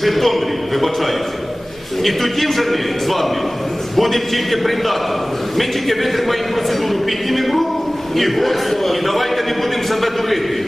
Житомирі, вибачаюся. І тоді вже ми з вами будемо тільки придатні. Ми тільки витримаємо процедуру, піднімемо руку і голосуємо. І давайте не будемо себе дурити.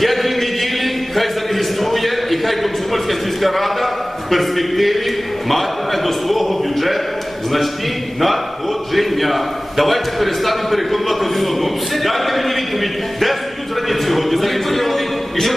Є дві неділі, хай зареєструє, і хай Комсомольська сільська рада в перспективі матиме до свого бюджету значні надходження. Давайте перестанемо переконувати один одного. Дайте мені відповідь, де союз радів сьогодні? І що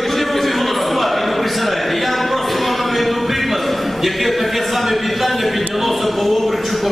яке таке саме питання піднялося по Овричу по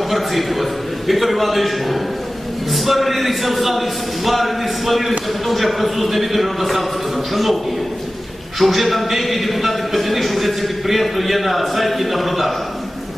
Віктор Іванович був. Сварилися в залі, сварились, сварилися, потім вже француз витримав сам сказав, шановні, що вже там деякі депутати підняли, що вже це підприємство є на сайті на продажу.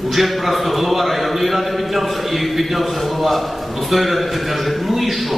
Вже просто голова районної ради піднявся і піднявся голова обласної ради і каже, ну і що?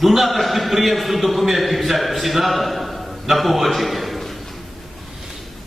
Ну надо ж підприємству документи взяти всі надо на погодження.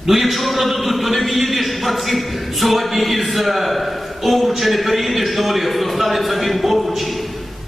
Ну якщо продадуть, то не виїдеш Максим сьогодні із е, Овруча, не переїдеш до Олєв, то станеться він в Овручі.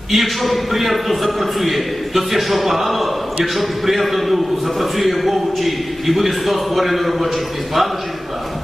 І якщо підприємство запрацює, то це що погано, якщо підприємство ну, запрацює в Овручі і буде 100 створено робочих місць, погано чи не погано?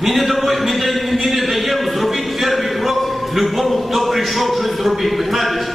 Ми не, даємо зробити перший крок любому, хто прийшов щось зробити. Понимаєте?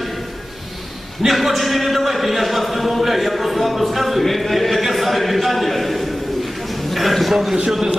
Не хочете, не давайте, я ж вас не вмовляю, я просто вам розказую, таке саме питання.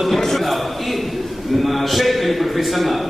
Профессионал и шейка не профессионал.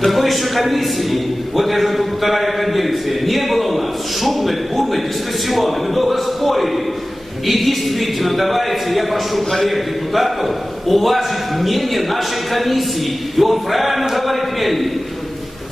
Такой еще комиссии, вот я же тут вторая каденция, не было у нас шумной, бурной, дискуссионной. Мы долго спорили. И действительно, давайте, я прошу коллег депутатов уважить мнение нашей комиссии. И он правильно говорит, Мельник.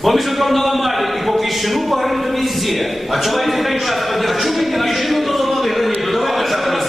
Он еще там наломали и по Кищину, по Граниту везде. А Давайте хоть раз поддержим. А чому ви не рішили доламали граніту? Давайте Що так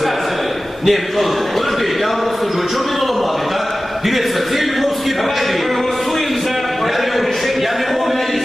подожди, я вам розкажу. Чому ви доламали, так? Дивіться, це Львовський Давайте за проект. Я не вмовляю,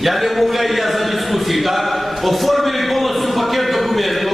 я не вмовляю я за дискусії, так? Оформили повністю пакет документів,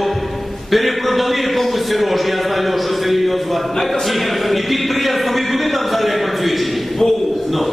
перепродали якомусь Сережі, я знаю, його, що Сергій його звати. Це І, і підприємство, ви були там зараз як працює чи ні? Був. Ну.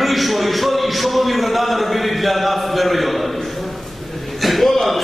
Ну і що, і що, і що вони в Радані робили для нас, для району?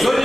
Сьогодні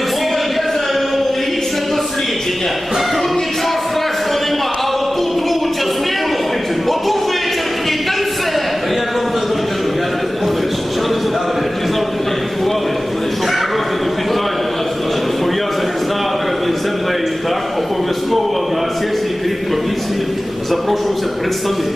комісії запрошувався представник.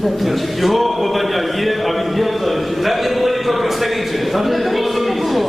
Значить, Його подання є, а він є зараз. Там не было никакого представителя. Там не було комісії.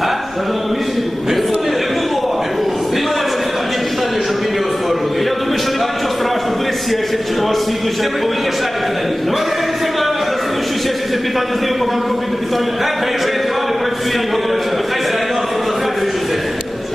А? Навіть на комісії не було. Не было. Немає такі питання, щоб ви його створювали. Я думаю, що немає нічого страшного, буде сесія, чи у вас слідуюча. Все вы не мешали когда-нибудь. Давайте ми на на слідуючу сесію це питання з ним, поки конкретне питання. Так, приїжджає два, працює, і воно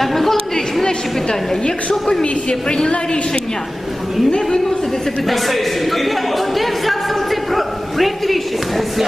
Так, Микола Андрійович, мене ще питання. Якщо комісія прийняла рішення не виносити це питання, На сесію, то не де, виносити. то де взявся оцей про- проект рішення? А сюди